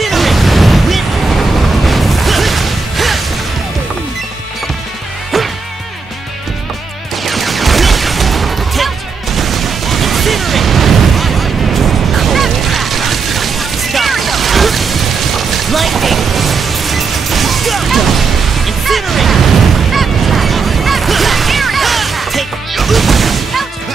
Incinerate!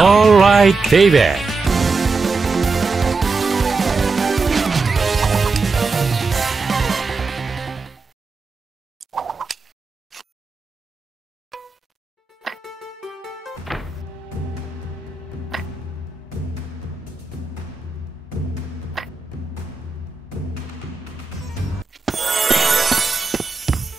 All right, baby.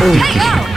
Ready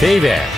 baby.